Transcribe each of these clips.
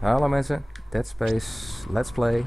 Hallo mensen, Dead Space, Let's Play.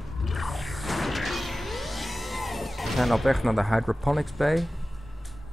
We zijn op weg naar de Hydroponics Bay.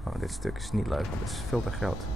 Oh, dit stuk is niet leuk, want het is veel te groot.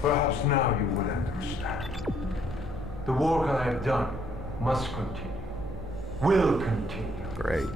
Perhaps now you will understand. The work I have done must continue. Will continue. Great.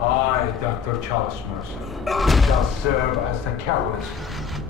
I, Dr. Charles Mercer, shall serve as the catalyst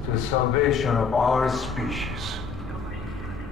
to the salvation of our species.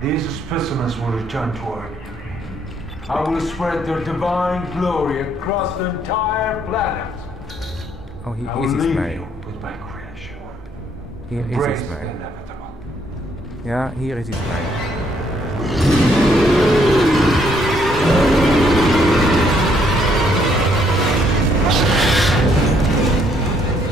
These specimens will return to Earth. I will spread their divine glory across the entire planet. Oh, I will is leave mee. you with my creation. Hier is Embrace the mee. inevitable. Ja, hier is iets mee.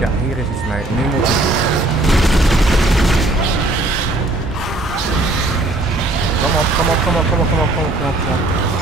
Ja, hier is. Nu moet... op, kom op, kom op, kom op, kom op, kom op, kom op, kom op.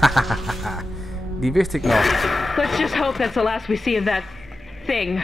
Die wist ik nog. Let's just hope that's the last we see of that thing.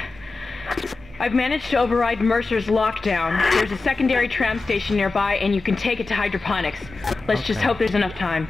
I've managed to override Mercer's lockdown. There's a secondary tram station nearby, and you can take it to hydroponics. Let's just hope there's enough time.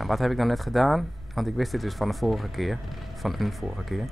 Nou, wat heb ik dan net gedaan? Want ik wist dit dus van de vorige keer. Van een vorige keer.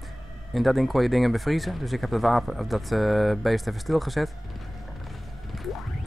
In dat ding kon je dingen bevriezen. Dus ik heb dat, wapen, of dat eh, beest even stilgezet.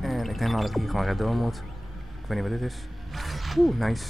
En ik denk maar dat ik hier gewoon rechtdoor moet. Ik weet niet wat dit is. Oeh, nice.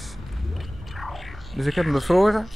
Dus ik heb hem bevroren.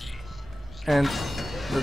En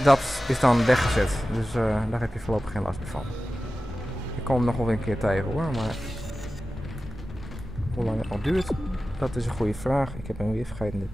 dat is dan weggezet. Dus eh, daar heb je voorlopig geen last meer van. Ik kom hem nog wel een keer tegen hoor. Maar hoe lang het nog duurt, dat is een goede vraag. Ik heb hem weer vergeten de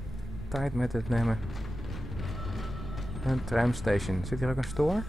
tijd met het nemen. Een tramstation. Zit hier ook een store?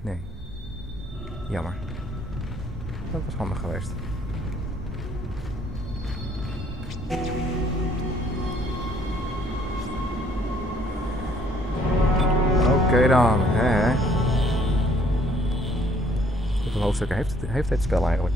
Nee. Jammer. Dat was handig geweest. Oké dan, hè. Hoeveel hoofdstukken heeft het, heeft het spel eigenlijk?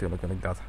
Natuurlijk wil ik dat.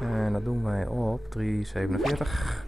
En dat doen wij op 347.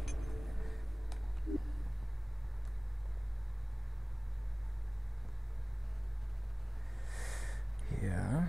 Ja,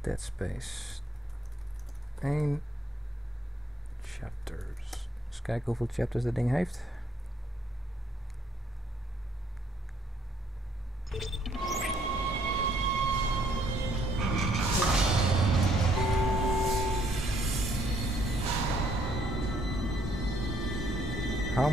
Dead Space. 1 chapters. Eens kijken hoeveel chapters dat ding heeft.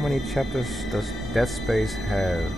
Many chapters does Dead Space have?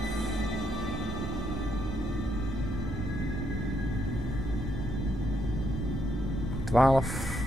Twaalf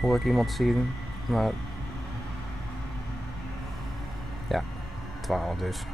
hoor ik iemand zien, maar ja, twaalf dus.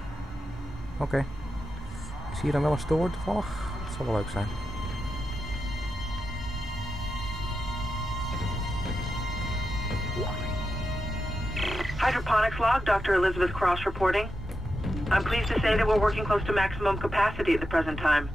Oké. Is hier dan wel een store toevallig? Dat zou wel leuk zijn. Log, Dr. Elizabeth Cross reporting. I'm pleased to say that we're working close to maximum capacity at the present time.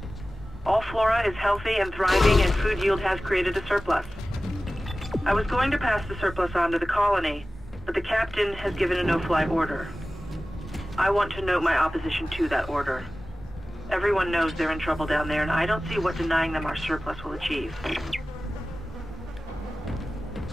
All flora is healthy and thriving, and food yield has created a surplus. I was going to pass the surplus on to the colony, but the captain has given a no-fly order. I want to note my opposition to that order. Everyone knows they're in trouble down there, and I don't see what denying them our surplus will achieve.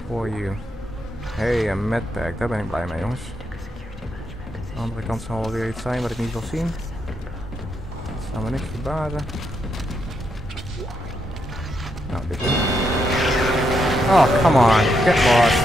For you. Hey, een medpack. Daar ben ik blij mee. De andere kant zal er weer iets zijn wat ik niet wil zien. Dat zou me niks verbazen. Nou, dit is... Oh, come on. Get lost.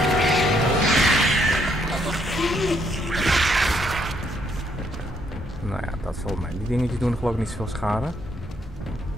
Nou ja, dat valt mij. Die dingetjes doen geloof ik niet zoveel schade.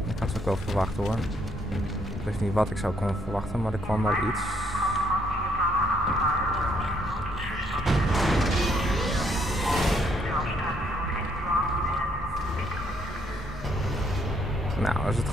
Ik had ze ook wel verwacht hoor. Ik wist niet wat ik zou kunnen verwachten, maar er kwam wel iets.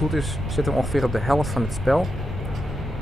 goed is, zitten we ongeveer op de helft van het spel.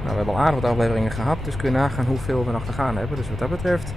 Nou, we hebben al aardig wat afleveringen gehad, dus kun je nagaan hoeveel we nog te gaan hebben. Dus wat dat betreft,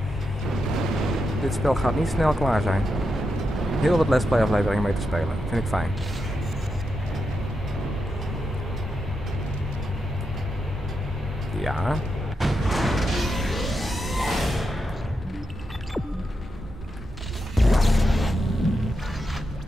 dit spel gaat niet snel klaar zijn. Heel wat Let's Play afleveringen mee te spelen, vind ik fijn. Ja.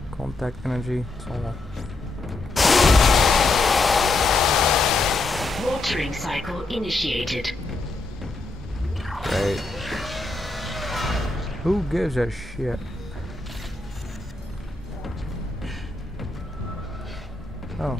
Contact energy, het zal. Cycle initiated. Great. Who gives a shit? Oh,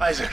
Isaac.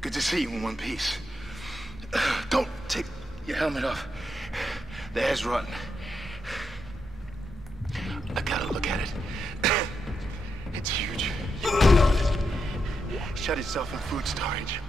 Good to see you in one piece. Don't take your helmet off. The air's rotten. Shut itself in food storage.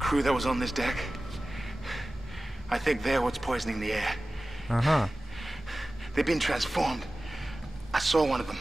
Crew that was on this deck. I think they're what's poisoning the air. Uh-huh. They've been transformed. I saw one of them.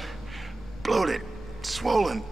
Bloated, swollen.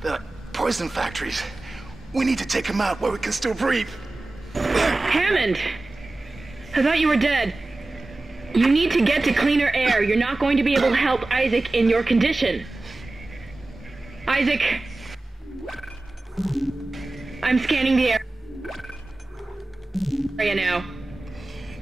They're like poison factories. We need to take them out where we can still breathe. Hammond! I thought you were dead. You need to get to cleaner air. You're not going to be able to help Isaac in your condition. Isaac! I'm scanning the area now.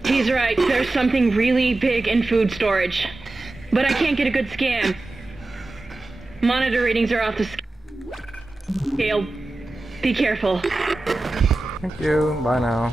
He's right. There's something really big in food storage. But I can't get a good scan. Monitor readings are off the sc- scale. Be careful. Thank you. Bye now.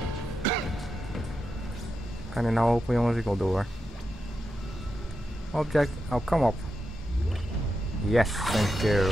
Kan je nou open jongens? Ik door. Object. Oh, kom op. Yes, thank you.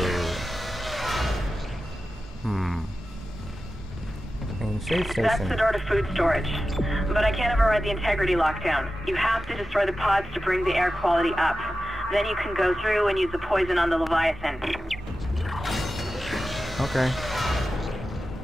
Hmm. That's the door to food storage. But I can't override the integrity lockdown. You have to destroy the pods to bring the air quality up. Then you can go through and use the poison on the Leviathan. Okay.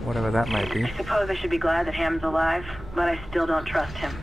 Whatever that might be. I suppose I should be glad that Ham's alive, but I still don't trust him.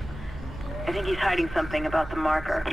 I think he's hiding something about the marker.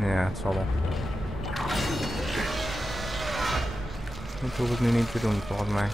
Ja, het zal wel. Dat hoef ik nu niet te doen, volgens mij.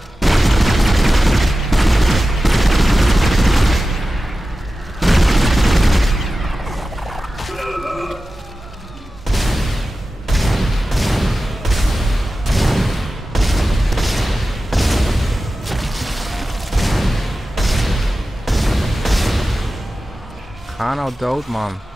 Ga nou dood, man.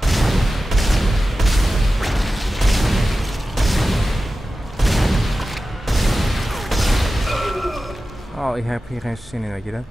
Ik heb hier geen zin in, weet je dat?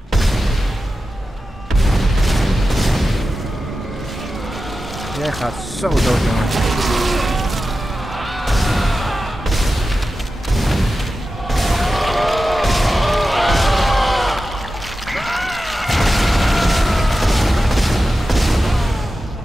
Jij gaat zo dood, jongen.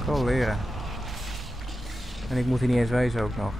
Go leren. En ik moet hier niet eens wezen ook nog.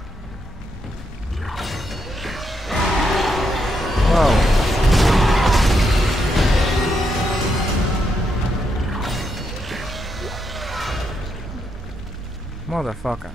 Motherfucker.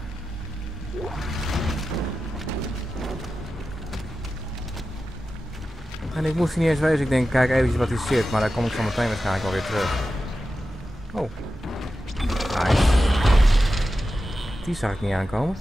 En ik moest niet eens wezen. Ik denk, kijk eventjes wat is zit. Maar daar kom ik zo meteen waarschijnlijk wel weer terug. Oh. Nice. Die zag ik niet aankomen.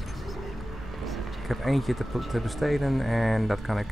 Ik heb eentje te, te besteden. En dat kan ik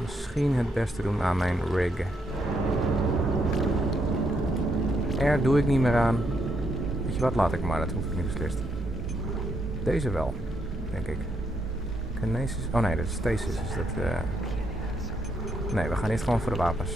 misschien het beste doen aan mijn rig. Er doe ik niet meer aan. Wat, laat ik maar, dat hoef ik niet beslist. Deze wel, denk ik. Oh nee, dat is stasis. Is dat, eh, Nee, we gaan eerst gewoon voor de wapens.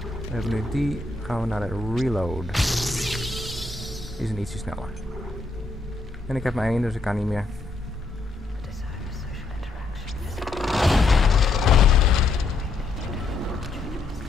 We hebben nu die. Gaan we naar de reload. Is een ietsje sneller. En ik heb maar één, dus ik kan niet meer.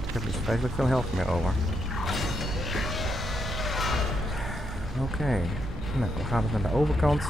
Ik heb dus vreselijk veel helft meer over. Oké. Nou, we gaan dus naar de overkant.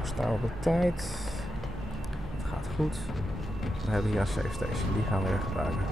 We staan op de tijd. Het gaat goed. We hebben hier een safe station. Die gaan we weer gebruiken.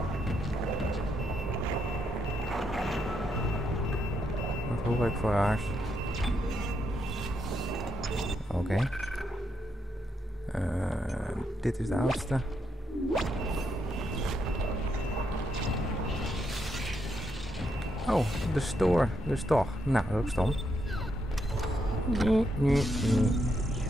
Wat hoor ik voor raars? Oké. Eh, dit is de oudste. Oh, de store. Dus toch. Nou, dat is ook stom.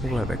Hoeveel heb ik?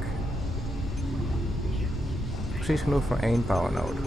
precies genoeg voor één power node.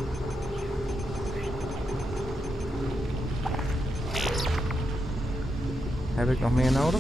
Heb ik nog meer nodig?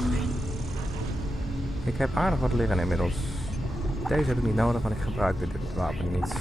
Ik heb aardig wat liggen inmiddels. Deze heb ik niet nodig, want ik gebruik dit wapen niet.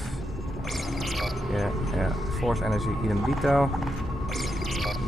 Ja, ja. Force Energy, idem.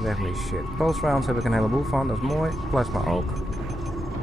Die shit. Pulse rounds heb ik een heleboel van, dat is mooi. Plasma ook.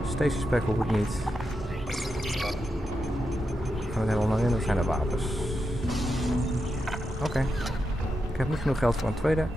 Station spec hoef ik niet. Gaan we het helemaal in, dat zijn de wapens. Oké. Ik heb niet genoeg geld voor een tweede.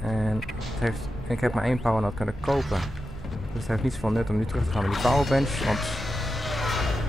En het heeft, ik heb maar één power kunnen kopen. Dus het heeft niet zoveel nut om nu terug te gaan naar die powerbench. Want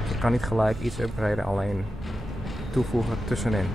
ik kan niet gelijk iets upgraden, alleen toevoegen tussenin.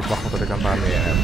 Ik wacht tot ik een paar meer heb.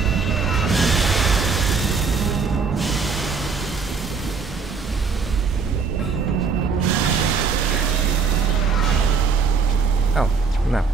Oh, nou.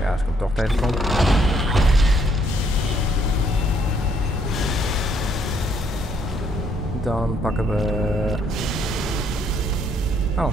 Ja, als ik hem toch tegenkom. Dan pakken we... Oh.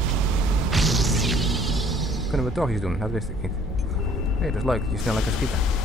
Kunnen we toch iets doen? Dat wist ik niet. Hé, dat is leuk dat je sneller kan schieten.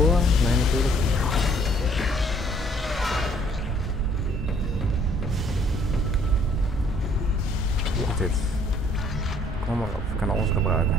Scoren? Nee, natuurlijk. Dit? Kom maar op, kan alles gebruiken.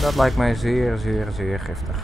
Dat lijkt mij zeer, zeer, zeer giftig.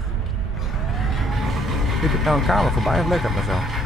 Liep ik nou een kamer voorbij of leek dat maar zo?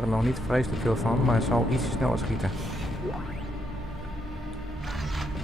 Er nog niet vreselijk veel van, maar zal ietsje sneller schieten.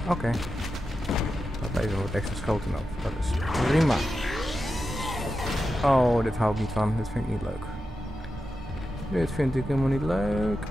Oké. Dat even wat extra schoten op. Dat is prima. Oh, dit hou ik niet van. Dit vind ik niet leuk. Dit vind ik helemaal niet leuk.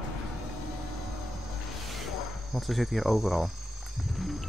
Want ze zitten hier overal.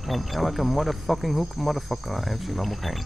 Om elke motherfucking hoek, motherfucker. Even zien, waar moet ik heen?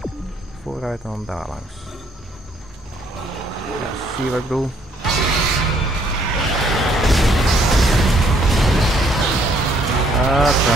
Vooruit dan daar langs. Ja, zie je wat ik bedoel? Oké.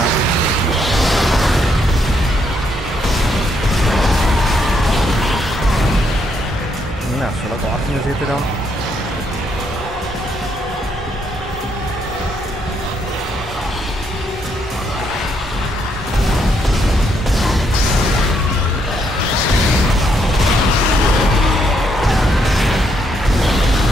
Nou, zal ik wel achter me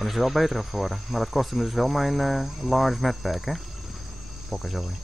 wapen is wel beter op geworden. Maar dat kostte me dus wel mijn eh, large medpack, hè? Pokkenzooi.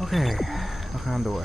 Oké, we gaan door.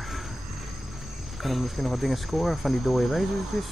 Kunnen we misschien nog wat dingen scoren van die dode wezentjes?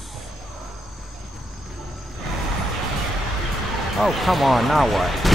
Oh, come on, now what?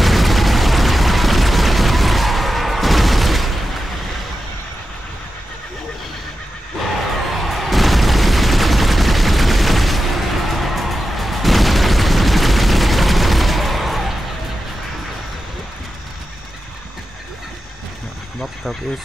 Het ook is,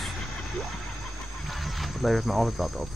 het levert me altijd wat op.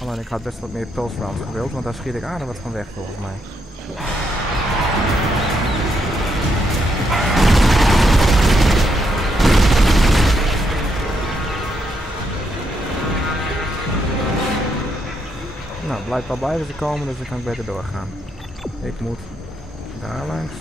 Alleen ik had best wat meer pulse rounds gewild, want daar schiet ik aardig wat van weg volgens mij. Nou, blijkbaar blijven ze komen, dus dan kan ik beter doorgaan. Ik moet daar langs.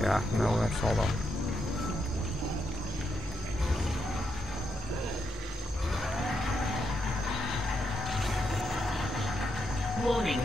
Ja, nou, het zal dan. Warning.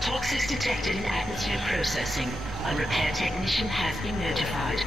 Toxics detected in atmosphere processing. A repair technician has been notified.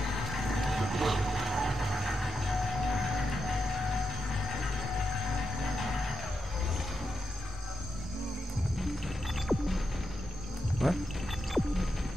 Wat?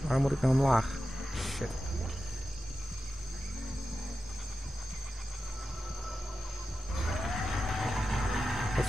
Waar moet ik nou omlaag?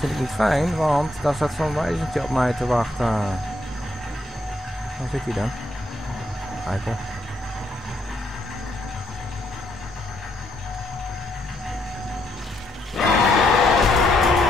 Vind ik niet fijn, want daar staat zo'n wijzertje op mij te wachten. Waar zit hij dan? Eikel.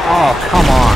Oh, come on.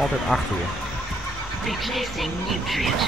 Altijd achter je. Replacing nutrient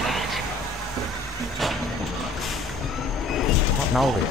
Wat nou weer?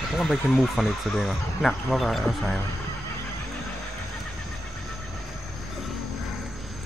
Ik ben wel een beetje moe van dit soort dingen. Nou, waar, waar zijn we?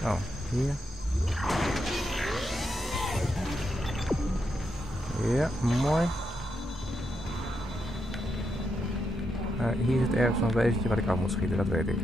Oh, hier. Ja, mooi. Eh, hier zit ergens een wezentje wat ik af moet schieten, dat weet ik.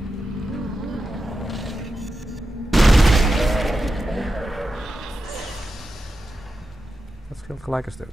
Scheelt gelijk een stuk.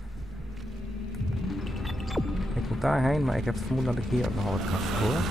Ik moet daarheen, maar ik heb het vermoeden dat ik hier ook nog wat kan scoren.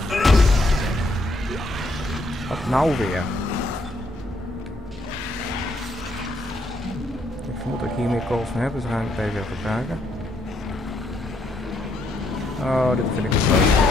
Wat nou weer? Ik vermoed dat ik hier meer calls van heb, dus we gaan het even gebruiken. Oh, dit vind ik niet leuk.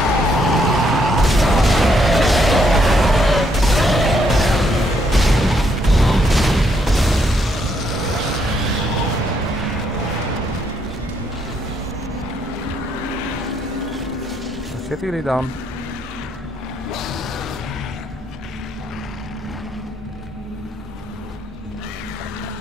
Zitten jullie dan?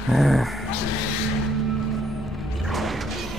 Eh.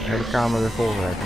De hele kamer weer volwerken.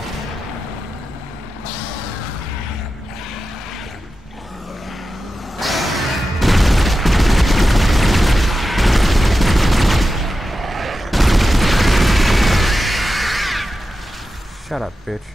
Shut up, bitch.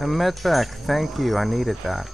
A medpack, thank you, I needed that.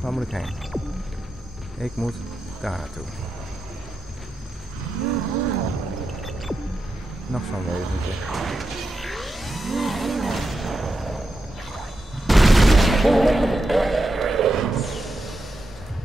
Waar moet ik heen? Ik moet daar naartoe. Nog zo'n wezentje.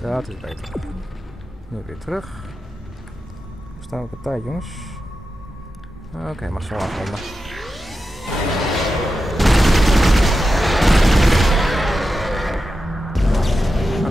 Dat is beter. Nu weer terug. Hoe staan we op tijd, jongens? Oké, mag zo afronden.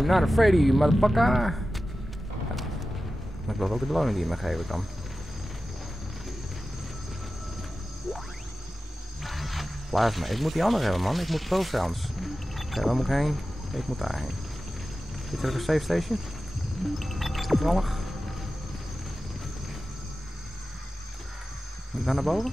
Not afraid of you, motherfucker. Maar ik wil ook de beloning die je me geven kan. Plasma. Ik moet die andere hebben, man. Ik moet programs. Oké, waar moet ik heen? Ik moet daarheen. Zit er ook een safe station? Toevallig. Moet ik daar naar boven?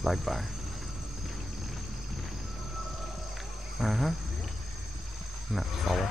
Blijkbaar. Aha. Nou, zal wel.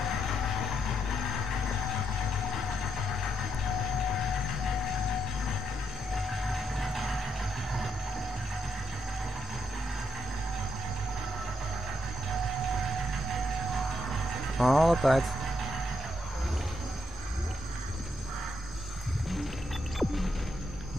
Alle tijd.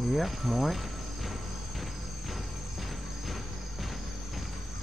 Ja, mooi.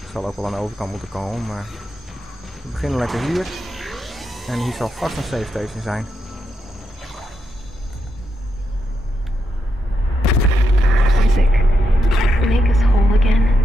Ik zal ook wel aan de overkant moeten komen, maar we beginnen lekker hier. En hier zal vast een safe station zijn. Isaac, make us whole again.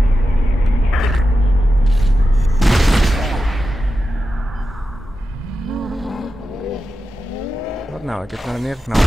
Wat nou? Ik heb naar neergeknald.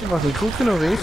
Dat was niet goed genoeg is.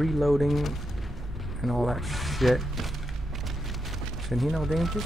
Reloading en al that shit. Zijn hier nou dingetjes?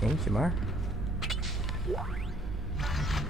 Eentje maar.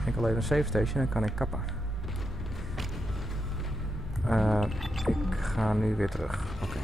Ik al even een save station en kan ik kappen. Eh, ik ga nu weer terug. Oké.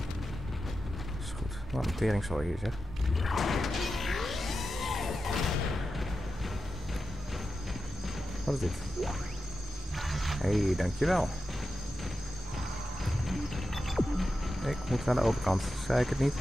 Is goed. Wat een tering zal hier zeg. Wat is dit? Hey, dankjewel. Ik moet naar de overkant. Zei ik het niet?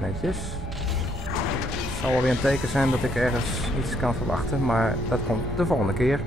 Netjes. Het zal wel weer een teken zijn dat ik ergens iets kan verwachten, maar dat komt de volgende keer.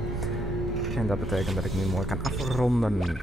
En dat betekent dat ik nu mooi kan afronden.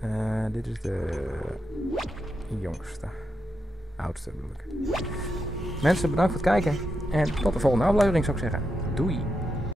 Eh, dit is de jongste. Oudste. Mensen, bedankt voor het kijken. En tot de volgende aflevering zou ik zeggen. Doei!